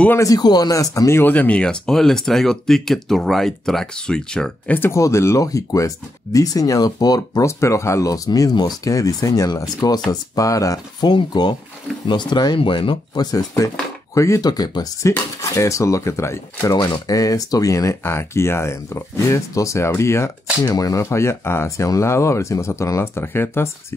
Jugones y jugonas, amigos y amigas, hoy les traigo Ticket to Ride Track Switcher. Este juego de LogiQuest, diseñado por Prospero Hall, los mismos que diseñan las cosas para Funko, nos traen, bueno, pues este Jueguito que pues sí, eso es lo que trae. Pero bueno, esto viene aquí adentro. Y esto se abría, si mi memoria no me falla, hacia un lado. A ver si nos atoran las tarjetas. Si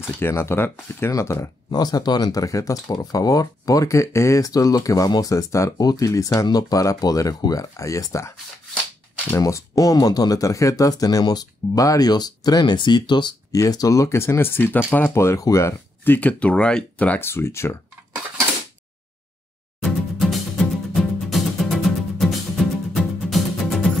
se quieren atorar, si quieren atorar. No se atoren tarjetas, por favor. Porque esto es lo que vamos a estar utilizando para poder jugar. Ahí está. Tenemos un montón de tarjetas, tenemos varios trenecitos y esto es lo que se necesita para poder jugar Ticket to Ride Track Switcher.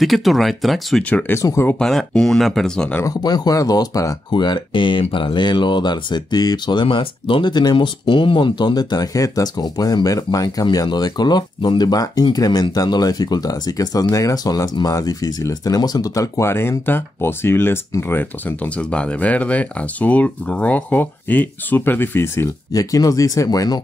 Ticket to Ride Track Switcher es un juego para una persona. A lo mejor pueden jugar dos para jugar en paralelo, darse tips o demás, donde tenemos un montón de tarjetas, como pueden ver, van cambiando de color, donde va incrementando la dificultad. Así que estas negras son las más difíciles. Tenemos en total 40 posibles retos. Entonces va de verde, azul, rojo y súper difícil. Y aquí nos dice, bueno,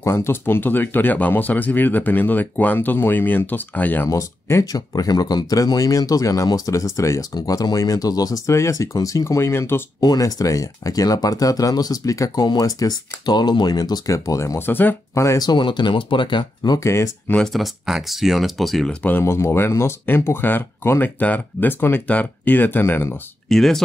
cuántos puntos de victoria vamos a recibir dependiendo de cuántos movimientos hayamos hecho. Por ejemplo, con tres movimientos ganamos tres estrellas, con cuatro movimientos dos estrellas y con cinco movimientos una estrella. Aquí en la parte de atrás nos explica cómo es que es todos los movimientos que podemos hacer. Para eso, bueno, tenemos por acá lo que es nuestras acciones posibles. Podemos movernos, empujar, conectar, desconectar y detenernos. Y de este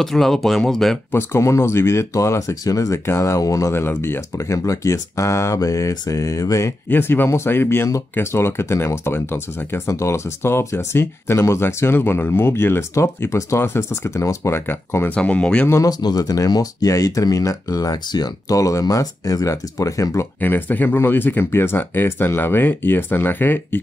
otro lado podemos ver pues cómo nos divide todas las secciones de cada una de las vías. Por ejemplo, aquí es A, B, C, D. Y así vamos a ir viendo qué es todo lo que tenemos. Entonces aquí están todos los stops y así. Tenemos de acciones, bueno, el move y el stop. Y pues todas estas que tenemos por acá. Comenzamos moviéndonos, nos detenemos y ahí termina la acción. Todo lo demás es gratis. Por ejemplo, en este ejemplo nos dice que empieza esta en la B y esta en la G. Y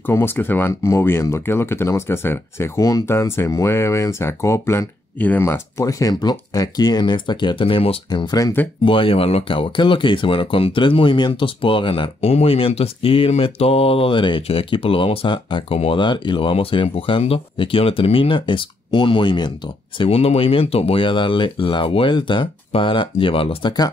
cómo es que se van moviendo. ¿Qué es lo que tenemos que hacer? Se juntan, se mueven, se acoplan y demás. Por ejemplo, aquí en esta que ya tenemos enfrente, voy a llevarlo a cabo. ¿Qué es lo que dice? Bueno, con tres movimientos puedo ganar. Un movimiento es irme todo derecho y aquí pues lo vamos a acomodar y lo vamos a ir empujando. Y aquí donde termina es un movimiento. Segundo movimiento, voy a darle la vuelta para llevarlo hasta acá.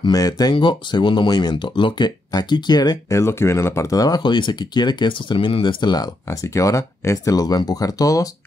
Me detengo, segundo movimiento. Lo que aquí quiere es lo que viene en la parte de abajo. Dice que quiere que estos terminen de este lado. Así que ahora este los va a empujar todos.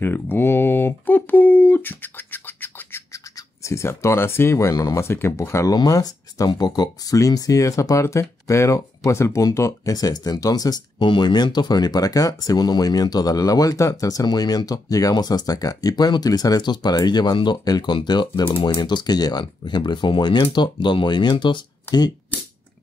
Si se atora así, bueno, nomás hay que empujarlo más. Está un poco flimsy esa parte, pero pues el punto es este. Entonces, un movimiento fue venir para acá, segundo movimiento darle la vuelta, tercer movimiento llegamos hasta acá. Y pueden utilizar estos para ir llevando el conteo de los movimientos que llevan. Por ejemplo, fue un movimiento, dos movimientos y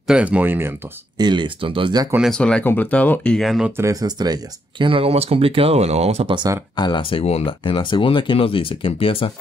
tres movimientos. Y listo. Entonces ya con eso la he completado y gano tres estrellas. ¿Quieren algo más complicado? Bueno, vamos a pasar a la segunda. En la segunda aquí nos dice que empieza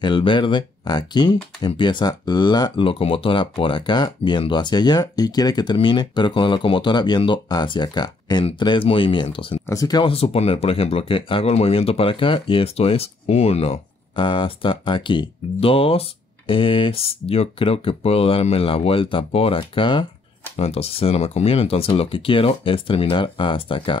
el verde aquí, empieza la locomotora por acá, viendo hacia allá, y quiere que termine, pero con la locomotora viendo hacia acá, en tres movimientos. Así que vamos a suponer, por ejemplo, que hago el movimiento para acá, y esto es uno, hasta aquí. Dos es, yo creo que puedo darme la vuelta por acá. No, entonces eso no me conviene, entonces lo que quiero es terminar hasta acá.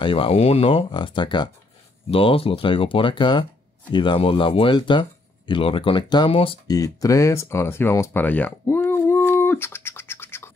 Ahí va, uno, hasta acá. Dos, lo traigo por acá, y damos la vuelta y lo reconectamos y tres, ahora sí vamos para allá.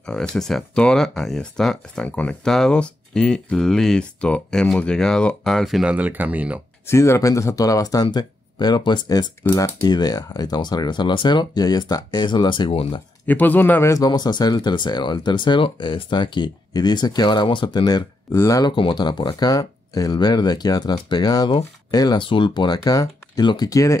A veces se atora, ahí está, están conectados y listo, hemos llegado al final del camino. Si de repente se atora bastante, pero pues es la idea. Ahí vamos a regresarlo a cero y ahí está, esa es la segunda. Y pues de una vez vamos a hacer el tercero. El tercero está aquí y dice que ahora vamos a tener la locomotora por acá, el verde aquí atrás pegado, el azul por acá y lo que quiere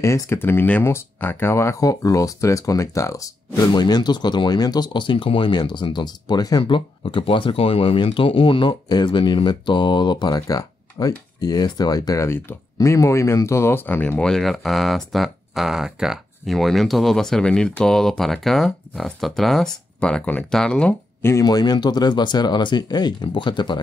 es que terminemos acá abajo los tres conectados. Tres movimientos, cuatro movimientos o cinco movimientos. Entonces, por ejemplo, lo que puedo hacer con mi movimiento 1 es venirme todo para acá. Ay, y este va ahí pegadito. Mi movimiento 2, a mí me voy a llegar hasta acá. Mi movimiento 2 va a ser venir todo para acá, hasta atrás, para conectarlo. Y mi movimiento 3 va a ser, ahora sí, hey, empújate para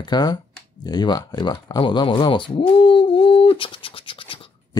acá. Y ahí va, ahí va. Vamos, vamos, vamos. Uh, uh,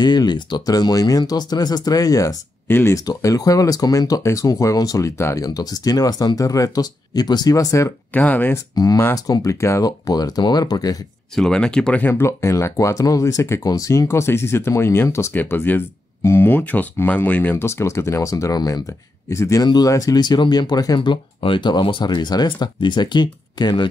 y listo, tres movimientos, tres estrellas. Y listo, el juego les comento es un juego en solitario, entonces tiene bastantes retos y pues sí va a ser cada vez más complicado poderte mover, porque si lo ven aquí por ejemplo, en la 4 nos dice que con 5, 6 y 7 movimientos, que pues 10 muchos más movimientos que los que teníamos anteriormente. Y si tienen duda de si lo hicieron bien, por ejemplo, ahorita vamos a revisar esta. Dice aquí que en el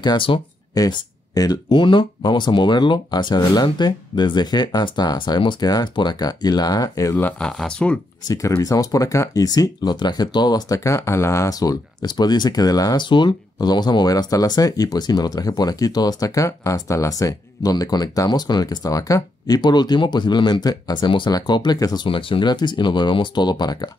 caso es el 1, vamos a moverlo hacia adelante desde G hasta A. Sabemos que A es por acá y la A es la A azul. Así que revisamos por acá y sí, lo traje todo hasta acá a la A azul. Después dice que de la A azul nos vamos a mover hasta la C y pues sí, me lo traje por aquí todo hasta acá hasta la C, donde conectamos con el que estaba acá. Y por último, posiblemente hacemos el acople, que esa es una acción gratis y nos movemos todo para acá.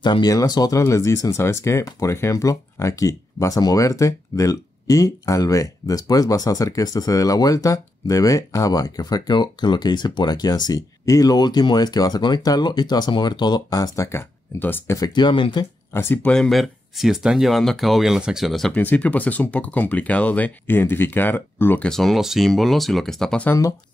También las otras les dicen, ¿sabes qué? Por ejemplo, aquí vas a moverte del y al B. Después vas a hacer que este se dé la vuelta de B a B, que fue que, lo que hice por aquí así. Y lo último es que vas a conectarlo y te vas a mover todo hasta acá. Entonces, efectivamente, así pueden ver si están llevando a cabo bien las acciones. Al principio pues es un poco complicado de identificar lo que son los símbolos y lo que está pasando,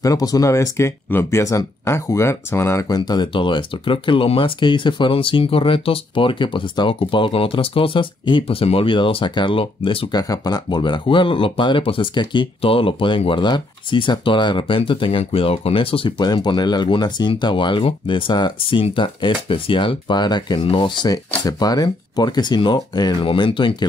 pero pues una vez que lo empiezan a jugar se van a dar cuenta de todo esto. Creo que lo más que hice fueron cinco retos porque pues estaba ocupado con otras cosas y pues se me ha olvidado sacarlo de su caja para volver a jugarlo. Lo padre pues es que aquí todo lo pueden guardar. Si se atora de repente tengan cuidado con eso, si pueden ponerle alguna cinta o algo de esa cinta especial para que no se separen porque si no, en el momento en que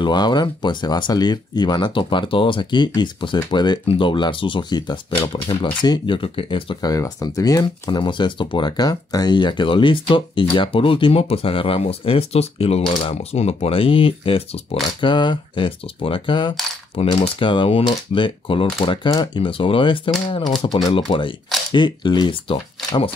lo abran, pues se va a salir y van a topar todos aquí y pues se puede doblar sus hojitas. Pero por ejemplo así, yo creo que esto cabe bastante bien. Ponemos esto por acá, ahí ya quedó listo y ya por último, pues agarramos estos y los guardamos. Uno por ahí, estos por acá, estos por acá. Ponemos cada uno de color por acá y me sobró este. Bueno, vamos a ponerlo por ahí. Y listo. Vamos.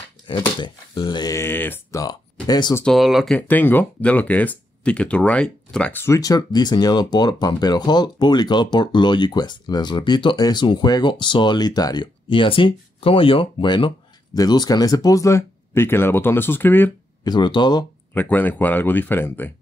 Listo. Eso es todo lo que tengo de lo que es Ticket to Ride Track Switcher diseñado por Pampero Hall, publicado por LogiQuest. Les repito, es un juego solitario. Y así como yo, bueno, deduzcan ese puzzle, piquen el botón de suscribir y sobre todo, recuerden jugar algo diferente.